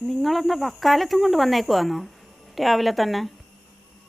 നിങ്ങളെന്താ വക്കാലത്തും കൊണ്ട് വന്നേക്കുവാന്നോ? രാവിലെ തന്നെ.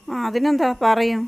ആ അതിനെന്താ പറയും?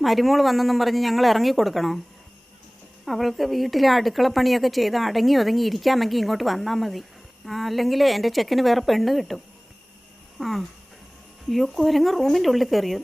മരുമോൾ വന്നെന്നും പറഞ്ഞ് ഞങ്ങൾ ഇറങ്ങി കൊടുക്കണോ? അവൾക്ക് വീട്ടിലെ അടുക്കളപ്പണിയൊക്കെ ചെയ്ത് അടങ്ങി ഒതുങ്ങി ഇരിക്കാമെങ്കിൽ ഇങ്ങോട്ട് വന്നാൽ മതി. അല്ലെങ്കിൽ എന്റെ ചെക്കന് വേറെ പെണ്ണ് കിട്ടും. ആ അയ്യോ കുരങ്ങ് റൂമിന്റെ ഉള്ളിൽ കയറിയോ?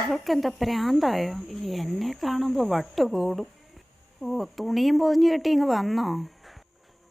അവൾക്ക് എന്താ പ്രാന്തായോ എന്നെ കാണുമ്പോൾ വട്ട് കൂടും ഓ തുണിയും പൊതിഞ്ഞ് കെട്ടി ഇങ്ങ് വന്നോ?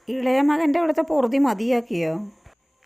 ഇളയ മകന്റെ അവിടുത്തെ പൊറുതി മതിയാക്കിയോ?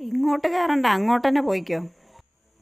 ഇങ്ങോട്ട് കയറണ്ട അങ്ങോട്ട് തന്നെ പോയിക്കോ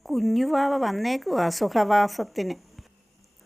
കുഞ്ഞുവാവ വന്നേക്കുവാ സുഖവാസത്തിന്.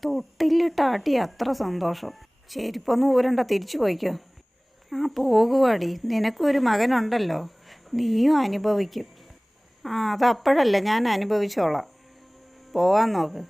തൊട്ടിലിട്ടാട്ടി അത്ര സന്തോഷം. ചെരുപ്പൊന്നും ഊരണ്ട തിരിച്ചു പോയിക്കോ. ആ പോകുവാടി. നിനക്കൊരു മകനുണ്ടല്ലോ. നീയും അനുഭവിക്കും. ആ അതപ്പോഴല്ല ഞാൻ അനുഭവിച്ചോളാം. പോവാൻ നോക്ക്.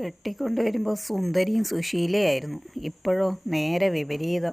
കെട്ടിക്കൊണ്ട് വരുമ്പോൾ സുന്ദരിയും സുശീലയായിരുന്നു. ഇപ്പോഴോ നേരെ വിപരീതം.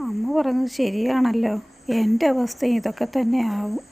അമ്മ പറഞ്ഞത് ശരിയാണല്ലോ. എന്റെ അവസ്ഥയും ഇതൊക്കെ തന്നെ ആവും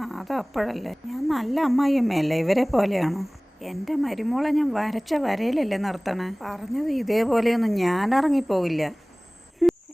ആ അപ്പോഴല്ലേ ഞാൻ നല്ല അമ്മായിയമ്മയല്ലേ? ഇവരെ പോലെയാണോ? എന്റെ മരുമോളെ ഞാൻ വരച്ച വരയിലല്ലേ നിർത്തണേ? പറഞ്ഞത് ഇതേപോലെയൊന്നും ഞാൻ ഇറങ്ങിപ്പോവില്ല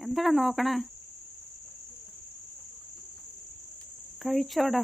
എന്താടാ നോക്കണേ? കഴിച്ചോടാ.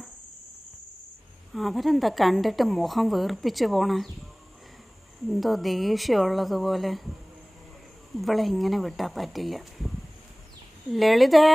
അവരെന്താ കണ്ടിട്ട് മുഖം വീർപ്പിച്ച് പോണേ? എന്തോ ദേഷ്യമുള്ളതുപോലെ. ഇവളെ ഇങ്ങനെ വിട്ടാൽ പറ്റില്ല. ലളിതേ?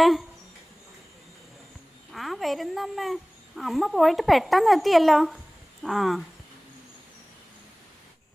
ആ വരുന്നമ്മേ. അമ്മ പോയിട്ട് പെട്ടെന്ന് എത്തിയല്ലോ. ആ.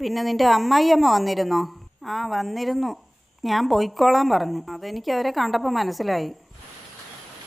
പിന്നെ നിന്റെ അമ്മായിയമ്മ വന്നിരുന്നോ? ആ വന്നിരുന്നു. ഞാൻ പോയിക്കോളാൻ പറഞ്ഞു. അതെനിക്ക് അവരെ കണ്ടപ്പോൾ മനസ്സിലായി.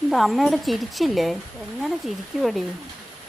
എന്താ അമ്മയോട് ചിരിച്ചില്ലേ? എങ്ങനെ ചിരിക്കുവടി?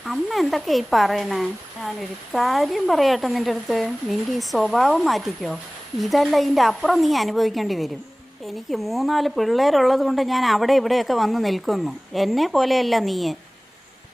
അമ്മ എന്തൊക്കെയാ ഈ പറയണേ? ഞാനൊരു കാര്യം പറയട്ടെ നിന്റെ അടുത്ത്. നിന്റെ ഈ സ്വഭാവം മാറ്റിക്കോ. ഇതല്ല ഇതിന്റെ അപ്പുറം നീ അനുഭവിക്കേണ്ടി വരും. എനിക്ക് മൂന്നാൽ പിള്ളേരുള്ളത് കൊണ്ട് ഞാൻ അവിടെ ഇവിടെയൊക്കെ വന്ന് നിൽക്കുന്നു. എന്നെ പോലെയല്ല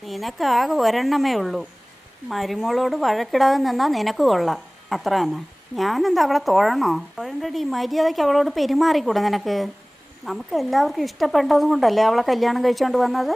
നീ നിനക്കാകെ ഒരെണ്ണമേ ഉള്ളൂ. മരുമോളോട് വഴക്കിടാതെ നിന്നാൽ നിനക്ക് കൊള്ളാം. അത്ര തന്നെ. ഞാനെന്താ അവളെ തൊഴണോ? തൊഴണ്ടടി മര്യാദയ്ക്ക് അവളോട് പെരുമാറിക്കൂടെ നിനക്ക്? നമുക്ക് എല്ലാവർക്കും ഇഷ്ടപ്പെട്ടതും കൊണ്ടല്ലേ അവളെ കല്യാണം കഴിച്ചുകൊണ്ട് വന്നത്?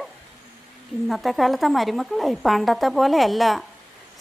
ഇന്നത്തെ കാലത്തെ മരുമക്കളെ പണ്ടത്തെ പോലെയല്ല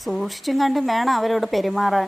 സൂക്ഷിച്ചും കണ്ടും വേണം അവരോട് പെരുമാറാൻ.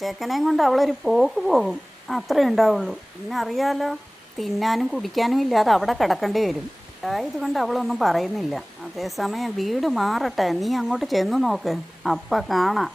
ചേക്കനെയും കൊണ്ട് അവളൊരു പോക്ക് പോകും. അത്രേ ഉണ്ടാവുള്ളൂ. പിന്നെ അറിയാലോ തിന്നാനും കുടിക്കാനും ഇല്ലാതെ അവിടെ കിടക്കേണ്ടി വരും. ആയതുകൊണ്ട് അവളൊന്നും പറയുന്നില്ല. അതേസമയം വീട് മാറട്ടെ. നീ അങ്ങോട്ട് ചെന്ന് നോക്ക്. അപ്പ കാണാം.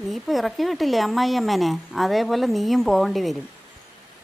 നീ ഇപ്പോൾ ഇറക്കി വിട്ടില്ലേ അമ്മായിയമ്മേനെ? അതേപോലെ നീയും പോകേണ്ടി വരും.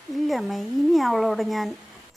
ഇല്ല അമ്മ ഇനി അവളോട് ഞാൻ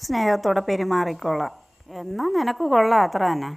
സ്നേഹത്തോടെ പെരുമാറിക്കോളാം. എന്നാൽ നിനക്ക് കൊള്ളാം അത്ര തന്നെ.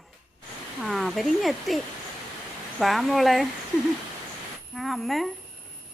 ആ അവരിങ്ങെത്തി. വാ മോളെ. ആ അമ്മേ.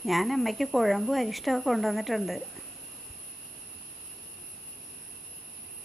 ഞാൻ അമ്മയ്ക്ക് കുഴമ്പും അരിഷ്ടമൊക്കെ കൊണ്ടുവന്നിട്ടുണ്ട്.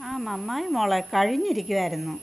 ആ മമ്മായി മോളെ കഴിഞ്ഞിരിക്കുമായിരുന്നു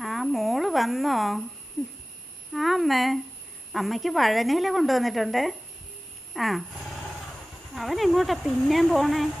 ആ മോൾ വന്നോ? ആ അമ്മേ അമ്മയ്ക്ക് പഴനിയില കൊണ്ടുവന്നിട്ടുണ്ട്. ആ അവൻ എങ്ങോട്ടാ പിന്നെയും പോണേ?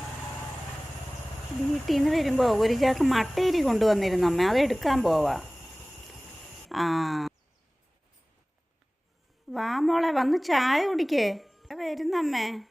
വീട്ടിൽ നിന്ന് വരുമ്പോൾ ഒരു ചാക്ക് മട്ടേരി കൊണ്ടുവന്നിരുന്നു അമ്മ അതെടുക്കാൻ പോവാ. ആ. വാ മോളെ വന്ന് ചായ കുടിക്കേ. വരുന്നമ്മേ.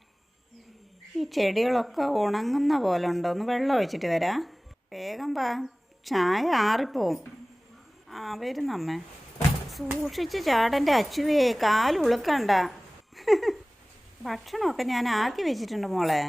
ഈ ചെടികളൊക്കെ ഉണങ്ങുന്ന പോലെ ഉണ്ടോ? ഒന്ന് വെള്ളം ഒഴിച്ചിട്ട് വരാം. വേഗം പാ ചായ ആറിപ്പോവും. ആ വരുന്നമ്മേ സൂക്ഷിച്ച് ചാടന്റെ അച്ചുവേ കാലുളുക്കണ്ട ഭക്ഷണമൊക്കെ ഞാൻ ആക്കി വെച്ചിട്ടുണ്ട് മോളെ.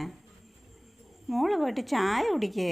മോൾ പോയിട്ട് ചായ കുടിക്കേ.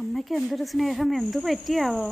അമ്മയ്ക്ക് എന്തൊരു സ്നേഹം എന്തു പറ്റിയാവോ?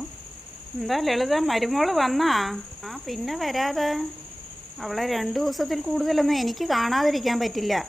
എന്താ ലളിത മരുമോൾ വന്നാ? ആ പിന്നെ വരാതെ. അവളെ രണ്ട് ദിവസത്തിൽ കൂടുതലൊന്നും എനിക്ക് കാണാതിരിക്കാൻ പറ്റില്ല.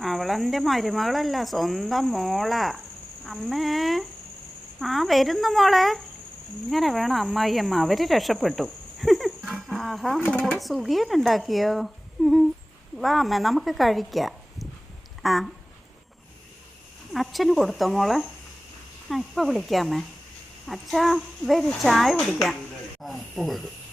അവളെന്റെ മരുമകളല്ല സ്വന്തം മോള. അമ്മേ ആ വരുന്ന മോളെ. ഇങ്ങനെ വേണം അമ്മായി അമ്മായിയമ്മ അവർ രക്ഷപ്പെട്ടു. ആഹാ മോൾ സുഖീനുണ്ടാക്കിയോ. വാ അമ്മ നമുക്ക് കഴിക്കാം. ആ. അച്ഛന് കൊടുത്തോ മോളെ? ആ ഇപ്പോൾ വിളിക്കാമേ അച്ഛാ വരും ചായ കുടിക്കാം.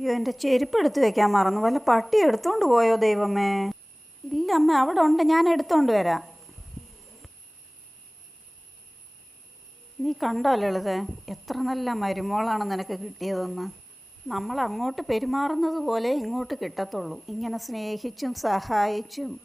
അയ്യോ എന്റെ ചെരുപ്പ് എടുത്ത് വെക്കാൻ മറന്നു. വല്ല പട്ടി എടുത്തുകൊണ്ട് പോയോ ദൈവമേ? ഇല്ല അമ്മ അവിടെ ഉണ്ട്. ഞാൻ എടുത്തുകൊണ്ട് വരാം. നീ കണ്ടോ ലളിതേ? എത്ര നല്ല മരുമോളാണ് നിനക്ക് കിട്ടിയതെന്ന്. നമ്മൾ അങ്ങോട്ട് പെരുമാറുന്നത് പോലെ ഇങ്ങോട്ട് കിട്ടത്തുള്ളൂ. ഇങ്ങനെ സ്നേഹിച്ചും സഹായിച്ചും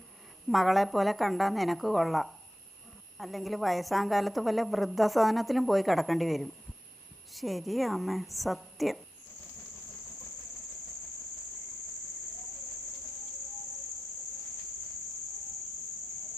മകളെ പോലെ കണ്ടാൽ നിനക്ക് കൊള്ളാം. അല്ലെങ്കിൽ വയസ്സാം കാലത്ത് വല്ല വൃദ്ധസദനത്തിലും പോയി കിടക്കേണ്ടി വരും. ശരിയാമ്മ സത്യം.